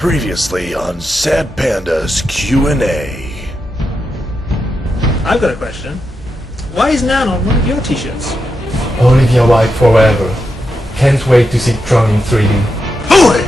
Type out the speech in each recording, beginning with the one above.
Previously on Sad Panda's Q&A. I've got a question. Why is Nan on one of your t-shirts? Olivia Wilde forever. Can't wait to see Tron in 3D. Boy!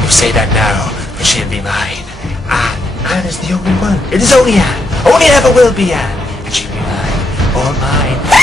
You say that now, but she'll be mine. Ah, Anne is the only one. It is only Anne. Only ever will be Anne. And she'll be mine. All mine.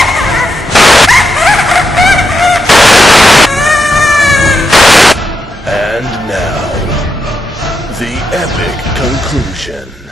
Conclusion.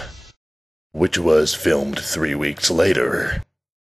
Which was filmed three weeks later.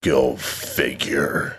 Go figure.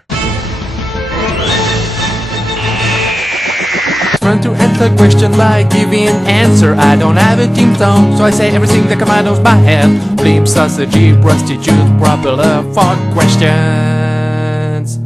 Trying to answer question by giving an answer. I don't have a team song, so I say everything that comes out of my head. Flame, sausage, prostitute, propeller for questions.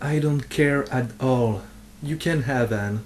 I don't care at all. You can have Anne.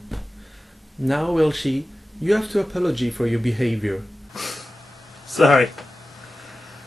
Now, Elsie, you have to apology for your behavior. Sorry.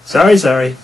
Sorry, sorry.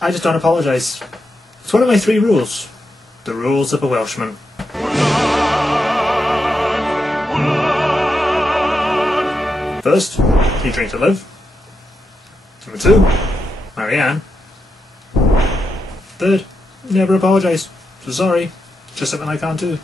I just don't apologise. It's one of my three rules. The rules of a Welshman. First, you drink to live. Number two, marry Anne. Third, never apologise. So sorry. Just something I can't do.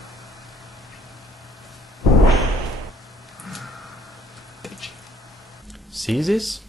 See this?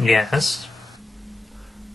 Yes.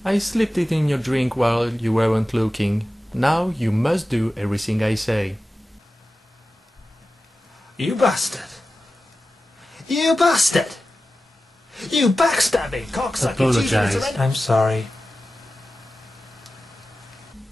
I slipped it in your drink while you weren't looking. Now you must do everything I say. You bastard! You bastard! You backstabbing cocksucker! Apologise. I'm sorry.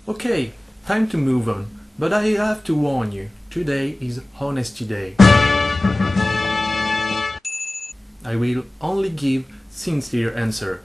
Okay, time to move on. But I have to warn you, today is Honesty Day. I will only give sincere answer.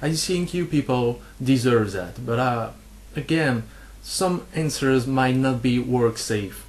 I think you people deserve that, but uh, again, some answers might not be work safe.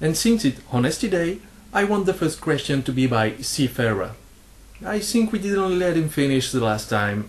And since it's Honesty Day, I want the first question to be by Seafarer. I think we didn't let him finish the last time,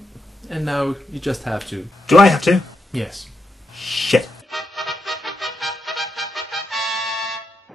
and now you just have to. Do I have to? Yes. Shit.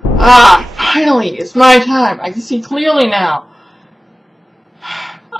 Ah, finally, it's my time. I can see clearly now.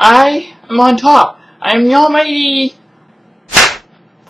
I am on top. I am the almighty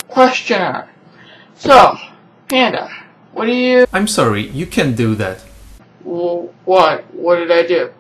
questioner. So, Panda, what do you... I'm sorry, you can't do that. w- What? What did I do?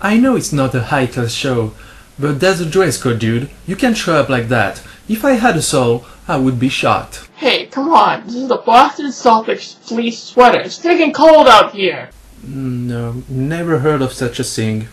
I know it's not a high class show, but there's a dress code, dude. You can't show up like that. If I had a soul, I would be shocked. Hey, come on. This is the Boston Celtics fleece sweater. It's freaking cold out here. Mm, no, never heard of such a thing.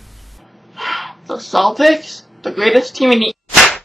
The Celtics? The greatest team in the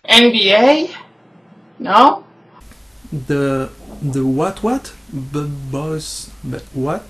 NBA? No? The the what what? B- boss, but what?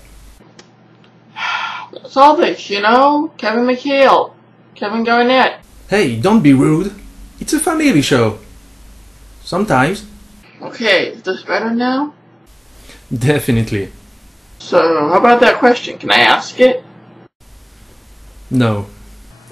The Celtics, you know? Kevin McHale. Kevin Garnett. Hey, don't be rude. It's a family show. Sometimes, Okay, is this better now? definitely. So, how about that question? Can I ask it? No,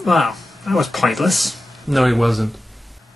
Wow, that was pointless. no, it wasn't.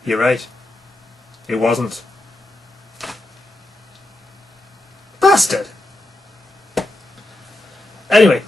You're right. It wasn't. Bastard! Anyway,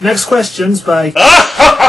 next question's by.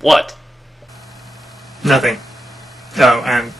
What? Nothing. Oh, and.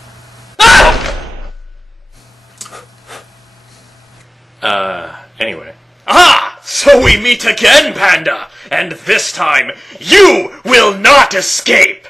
Uh, anyway. Ah! So we meet again, Panda! And this time, you will not escape!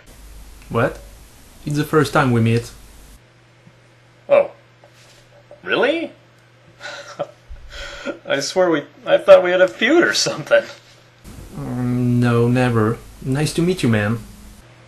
What? It's the first time we meet. Oh. Really? I swear we. I thought we had a feud or something. Mm, No, never. Nice to meet you, man.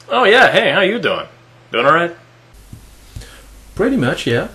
Oh, yeah, hey, how you doing? Doing alright? Pretty much, yeah.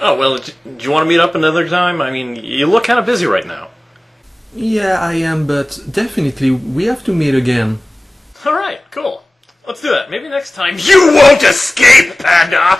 Oh, well, do you want to meet up another time? I mean, you look kind of busy right now. Yeah, I am, but definitely we have to meet again. All right, cool. Let's do that. Maybe next time you won't escape, Panda!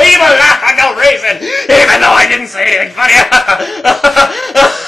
Even I got raisin, even though I didn't say anything funny.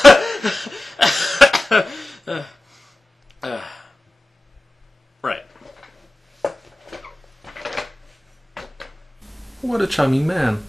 What a charming man.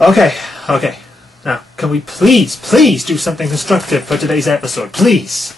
Okay, okay. Now, can we please, please do something constructive for today's episode? Please.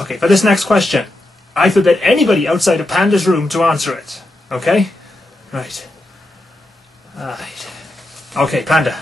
Okay, for this next question, I forbid anybody outside of Panda's room to answer it. Okay? Right. Right. Okay, Panda.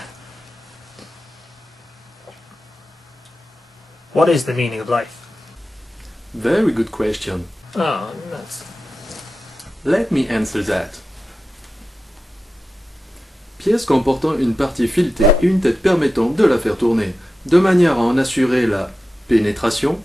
What is the meaning of life? Very good question. Oh, that's. Let me answer that. Pièce comportant une partie filetée et une tête permettant de la faire tourner, de manière à en assurer la pénétration,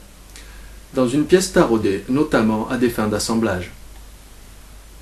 dans une pièce taraudée, notamment à des fins d'assemblage.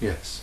Yes.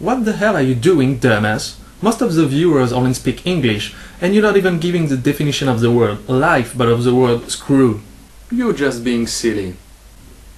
What the hell are you doing, dumbass? Most of the viewers only speak English, and you're not even giving the definition of the word life, but of the word screw. You're just being silly.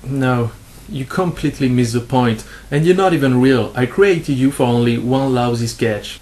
No, you completely miss the point, and you're not even real. I created you for only one lousy sketch.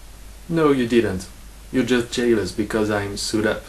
No, you didn't. You're just jealous because I'm suited up.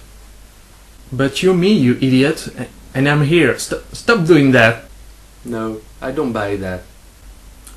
But you're me, you idiot, and I'm here. St- stop doing that. No, I don't buy that.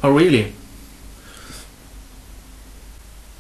Oh, really?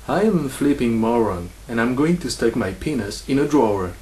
I am a flipping moron, and I'm going to stick my penis in a drawer.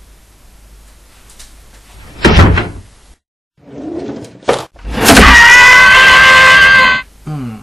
Hmm.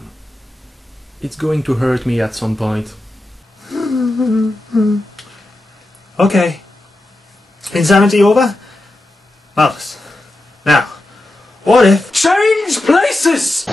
It's going to hurt me at some point. Okay. Insanity over? Marvelous. Now, what if. Change places!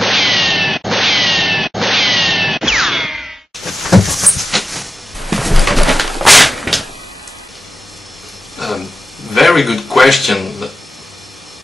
Um, very good question.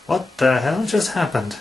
What the hell just happened?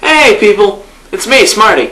Hey, people! It's me, Smarty.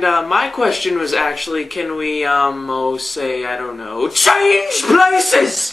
And uh, my question was actually, can we, um, oh, say, I don't know, change places?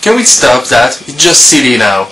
Can we stop that? It's just silly now.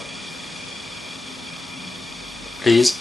Please?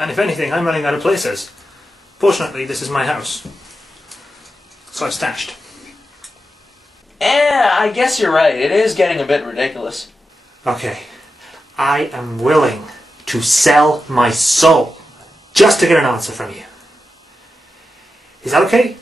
And if anything, I'm running out of places. Fortunately, this is my house. So I've stashed. Yeah, I guess you're right. It is getting a bit ridiculous. Okay. I am willing to sell my soul just to get an answer from you. Is that okay?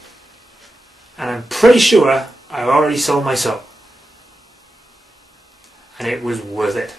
And I'm pretty sure I already sold my soul. And it was worth it.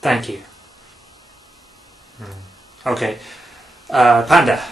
Thank you. Hmm. Okay. Uh, Panda.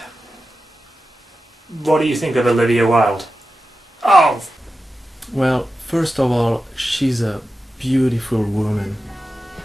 What do you think of Olivia Wilde? Oh, Well, first of all, she's a beautiful woman.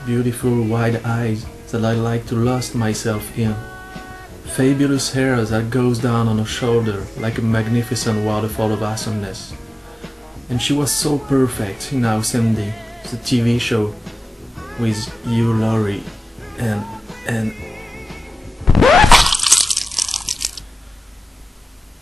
Beautiful wide eyes that I like to lust myself in. Fabulous hair that goes down on her shoulder like a magnificent waterfall of awesomeness. And she was so perfect in Now Cindy, the TV show with Hugh Laurie and and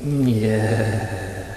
yeah.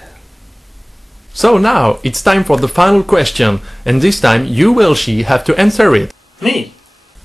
So now it's time for the final question, and this time you will she have to answer it. Me.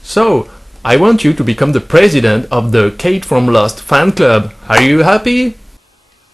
So I want you to become the president of the Kate from Lost fan club. Are you happy?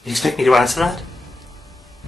You expect me to answer that?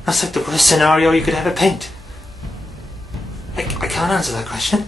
That's like the worst scenario you could ever paint. I, I can't answer that question.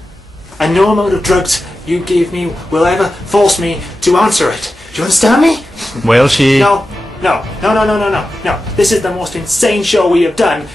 And no amount of drugs you gave me will ever force me to answer it. Do you understand me? Well, she. No, no, no, no, no, no, no, no. This is the most insane show we have done,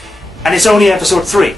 and it's only episode three.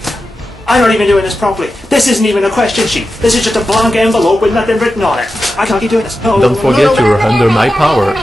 I'm not even doing this properly. This isn't even a question sheet. This is just a blank envelope with nothing written on it. I can't keep doing this. No, Don't no, forget no, no, you're under my power.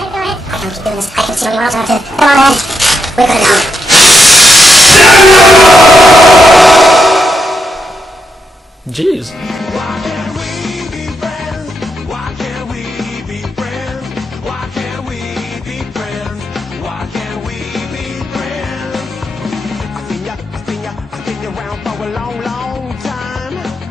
Jeez.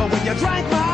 Walking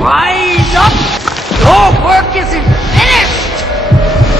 Rise up! Your work isn't finished!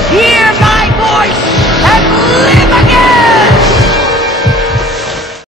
Hear my voice and live again!